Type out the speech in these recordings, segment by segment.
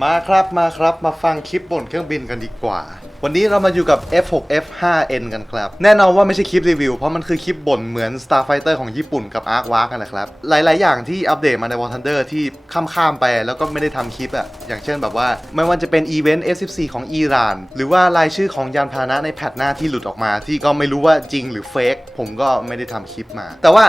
มาครับมาครับมาฟังคลิปบนเครื่องบินกันดีกว่า วันนี้เรามาอยู่กับ F6 F5N กันครับ แน่นอนว่าไม่ใช่คลิปรีวิว เพราะมันคือคลิปบ่นเหมือน Starfighter ของญี่ปุ่นกับ Arc w a r กันแหละครับ หลาย ๆ อย่างที่อัปเดตมาใน War Thunder ที่ข้ามๆไปแล้วก็ไม่ได้ทำคลิปอะอย่างเช่นแบบว่า ไม่ว่าจะเป็นอีเวนต์ F14 ของอิหร่าน หรือว่ารายชื่อของยานพาหนะในแพทหน้าที่หลุดออกมา ที่ก็ไม่รู้ว่าจริงหรือเฟกผมก็ไม่ได้ทำคลิปมา แต่ว่า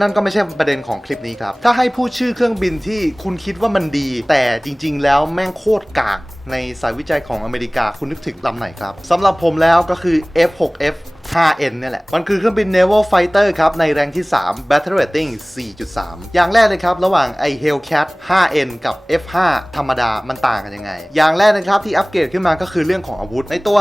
นั่นก็ไม่ใช่ประเด็นของคลิปนี้ครับถ้าให้พูดชื่อเครื่องบินที่คุณคิดว่ามันดี แต่จริง ๆ แล้วแม่งโคตรกากในสายวิจัยของอเมริกาคุณนึกถึงลำไหนครับสำหรับผมแล้วก็คือ F6F 5N เนี่ยแหละ มันคือเครื่องบิน Naval Fighter ครับ ในแรงที่ 3 Battle Rating 4.3 อย่างแรกเลยครับ ระหว่างไอ Hellcat 5N กับ F5 ธรรมดา มันต่างกันยังไง อย่างแรกนะครับที่อัปเกรดขึ้นมาก็คือเรื่องของอาวุธ ในตัว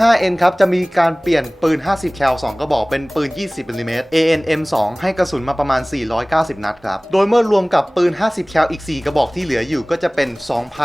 5N ครับ จะมีการเปลี่ยนปืน 50 แคล 2 กระบอกเป็นปืน 20มิลลิเมตร AN M2 ให้กระสุนมาประมาณ 490 นัดครับ โดยเมื่อรวมกับปืน 50 แคลอีก 4 กระบอกที่เหลืออยู่ก็จะเป็น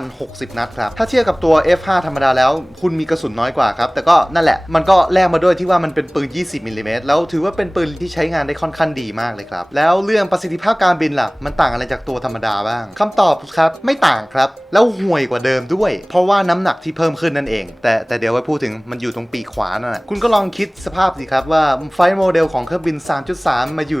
2,060 นัดครับ ถ้าเทียบกับตัว F5 ธรรมดาแล้ว คุณมีกระสุนน้อยกว่าครับ แต่ก็นั่นแหละ มันก็แลกมาด้วยที่ว่ามันเป็นปืน 20มิลลิเมตรแล้วถือว่าเป็นปืนที่ใช้งานได้ค่อนข้างดีมากเลยครับ แล้วเรื่องประสิทธิภาพการบินล่ะ มันต่างอะไรจากตัวธรรมดาบ้างคำตอบครับ ไม่ต่างครับ แล้วห่วยกว่าเดิมด้วย เพราะว่าน้ำหนักที่เพิ่มขึ้นนั่นเอง แต่แต่เดี๋ยวไว้พูดถึงมันอยู่ตรงปีกขวานั่นแหละคุณก็ลองคิดสภาพสิครับว่าไฟล์โมเดลของเครื่องบิน 3.3 มาอยู่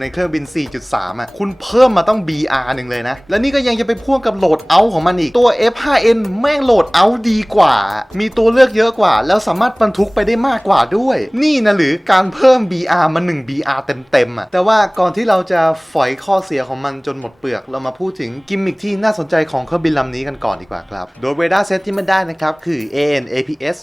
ในเครื่องบิน 4.3 อะ คุณเพิ่มมาต้อง BR หนึ่งเลยนะ แล้วนี่ก็ยังจะไปพ่วงกับโหลดเอาของมันอีกตัว F5N แม่งโหลดเอาดีกว่า มีตัวเลือกเยอะกว่า แล้วสามารถบรรทุกไปได้มากกว่าด้วย นี่นะหรือการเพิ่ม BR มา 1 BR เต็มๆอะ แต่ว่าก่อนที่เราจะฝอยข้อเสียของมันจนหมดเปลือก เรามาพูดถึงกิมมิคที่น่าสนใจของเครื่องบินลำนี้กันก่อนดีกว่าครับ โดยเรดาร์เซตที่มันได้นะครับ คือ AN APS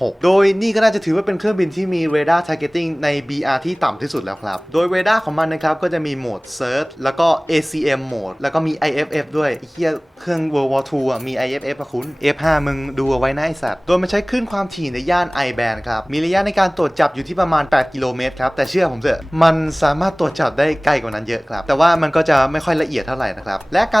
6 โดยนี่ก็น่าจะถือว่าเป็นเครื่องบินที่มีเรดาร์ targeting ใน BR ที่ต่ำที่สุดแล้วครับ โดยเรดาร์ของมันนะครับก็จะมีโหมด Search แล้วก็ ACM โหมด แล้วก็มี IFF ด้วยเฮียเครื่อง World War II อะมี IFF อะคุณ F5 มึงดูเอาไว้นะไอสัตว์ โดยมันใช้คลื่นความถี่ในย่าน I band ครับ มีระยะในการตรวจจับอยู่ที่ประมาณ 8 กิโลเมตรครับ แต่เชื่อผมเถอะ มันสามารถตรวจจับได้ไกล้กว่านั้นเยอะครับ แต่ว่ามันก็จะไม่ค่อยละเอียดเท่าไหร่นะครับ และกา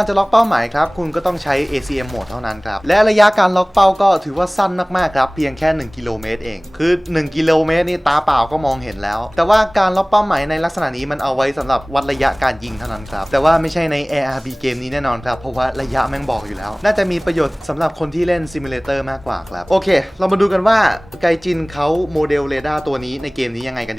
รจะล็อกเป้าหมายครับ คุณก็ต้องใช้ ACM โหมดเท่านั้นครับ และระยะการล็อกเป้าก็ถือว่าสั้นมากๆครับ เพียงแค่ 1 กิโลเมตรเอง คือ 1 กิโลเมตรนี่ตาเปล่าก็มองเห็นแล้ว แต่ว่าการล็อกเป้าหมายในลักษณะนี้มันเอาไว้สำหรับวัดระยะการยิงเท่านั้นครับ แต่ว่าไม่ใช่ใน ARB เกมนี้แน่นอนครับ เพราะว่าระยะแม่งบอกอยู่แล้ว น่าจะมีประโยชน์สำหรับคนที่เล่นซิมูเลเตอร์มากกว่าครับ โอเค เรามาดูกันว่าไกจินเขาโมเดลเรดาร์ตัวนี้ในเกมนี้ยังไงกัน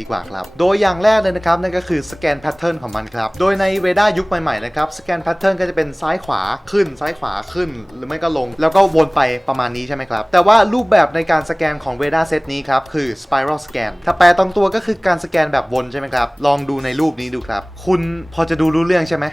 ดีกว่าครับ โดยอย่างแรกเลยนะครับนั่นก็คือสแกนแพทเทิร์นของมันครับ โดยในเรดายุคใหม่ๆนะครับสแกนแพทเทิร์นก็จะเป็นซ้ายขวาขึ้นซ้ายขวาขึ้น หรือไม่ก็ลง แล้วก็วนไปประมาณนี้ใช่ไหมครับ แต่ว่ารูปแบบในการสแกนของเรดาเซตนี้ครับคือ spiral scan ถ้าแปลตรงตัวก็คือการสแกนแบบวนใช่ไหมครับลองดูในรูปนี้ดูครับ คุณพอจะดูรู้เรื่องใช่ไหม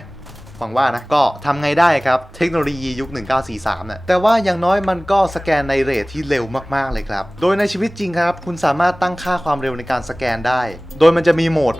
หวังว่านะ ก็ทำไงได้ครับ เทคโนโลยียุค 1943น่ะแต่ว่าอย่างน้อยมันก็สแกนในเรทที่เร็วมากๆเลยครับ โดยในชีวิตจริงครับ คุณสามารถตั้งค่าความเร็วในการสแกนได้ โดยมันจะมีโหมด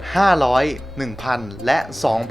500 1,000 และ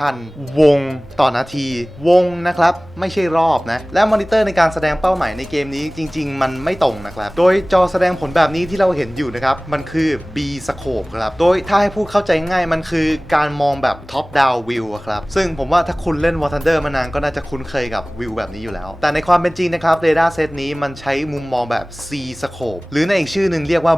2,000 วงต่อนาที วงนะครับ ไม่ใช่รอบนะ และมอนิเตอร์ในการแสดงเป้าหมายในเกมนี้จริง ๆ มันไม่ตรงนะครับ โดยจอแสดงผลแบบนี้ที่เราเห็นอยู่นะครับ มันคือ B scope ครับ โดยถ้าให้พูดเข้าใจง่ายมันคือการมองแบบ top down view อะครับ ซึ่งผมว่าถ้าคุณเล่น War Thunder มานานก็น่าจะคุ้นเคยกับวิวแบบนี้อยู่แล้ว แต่ในความเป็นจริงนะครับเรดาร์เซตนี้มันใช้มุมมองแบบ C scope หรือในอีกชื่อหนึ่งเรียกว่า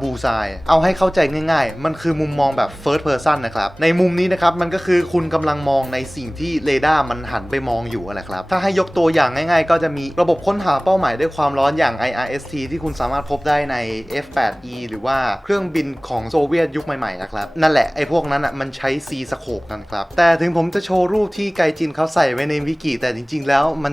bullseye เอาให้เข้าใจง่ายๆ มันคือมุมมองแบบ first person นะครับ ในมุมนี้นะครับมันก็คือคุณกำลังมองในสิ่งที่เรดาร์มันหันไปมองอยู่อะไรครับ ถ้าให้ยกตัวอย่างง่ายๆ ก็จะมีระบบค้นหาเป้าหมายด้วยความร้อนอย่าง IRST ที่คุณสามารถพบได้ใน F8E หรือว่าเครื่องบินของโซเวียตยุคใหม่ๆนะครับ นั่นแหละไอ้พวกนั้นอะมันใช้ C scope กันครับ แต่ถึงผมจะโชว์รูปที่ไกจินเขาใส่ไว้ในวิกิแต่จริง ๆ แล้วมัน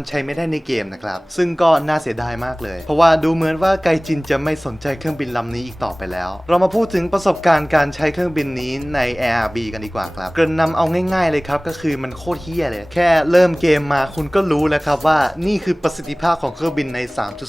ใช้ไม่ได้ในเกมนะครับ ซึ่งก็น่าเสียดายมากเลย เพราะว่าดูเหมือนว่าไกจินจะไม่สนใจเครื่องบินลำนี้อีกต่อไปแล้ว เรามาพูดถึงประสบการณ์การใช้เครื่องบินนี้ใน ARB กันดีกว่าครับ เกริ่นนำเอาง่าย ๆ เลยครับ ก็คือมันโคตรเฮี้ยเลย แค่เริ่มเกมมาคุณก็รู้แล้วครับว่านี่คือประสิทธิภาพของเครื่องบินใน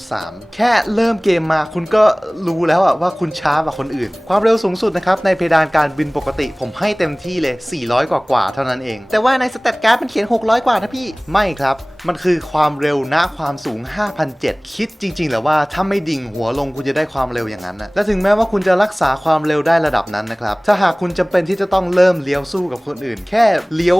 3.3 แค่เริ่มเกมมาคุณก็รู้แล้วอะว่าคุณช้ากว่าคนอื่น ความเร็วสูงสุดนะครับในเพดานการบินปกติ ผมให้เต็มที่เลย 400 กว่ากว่าๆเท่านั้นเอง แต่ว่าในสเตตการ์ดมันเขียน 600กว่านะพี่ไม่ครับ มันคือความเร็วณความสูง 5,007 คิดจริงๆแหละว่าถ้าไม่ดิ่งหัวลงคุณจะได้ความเร็วอย่างนั้นนะและถึงแม้ว่าคุณจะรักษาความเร็วได้ระดับนั้นนะครับ ถ้าหากคุณจำเป็นที่จะต้องเริ่มเลี้ยวสู้กับคนอื่น แค่เลี้ยว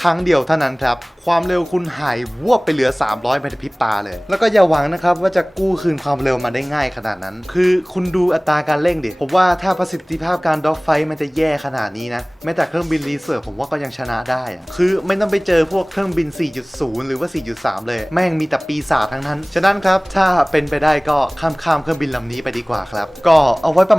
ครั้งเดียวเท่านั้นครับ ความเร็วคุณหายววบไปเหลือ 300ไปในพริบตาเลย แล้วก็อย่าหวังนะครับว่าจะกู้คืนความเร็วมาได้ง่ายขนาดนั้น คือคุณดูอัตราการเร่งดิ ผมว่าถ้าประสิทธิภาพการด็อกไฟมันจะแย่ขนาดนี้นะแม้แต่เครื่องบินรีเซิร์ฟผมว่าก็ยังชนะได้อะคือไม่ต้องไปเจอพวกเครื่องบิน 4.0 หรือว่า3 เลย แม่งมีแต่ปีศาจทั้งนั้น ฉะนั้นครับ ถ้าเป็นไปได้ก็ข้ามข้ามเครื่องบินลำนี้ไปดีกว่าครับ ก็เอาไว้ปร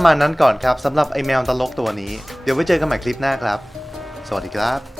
ะมาณนั้นก่อนครับสำหรับไอแมวตลกตัวนี้ เดี๋ยวไว้เจอกันใหม่คลิปหน้าครับ สวัสดีครับ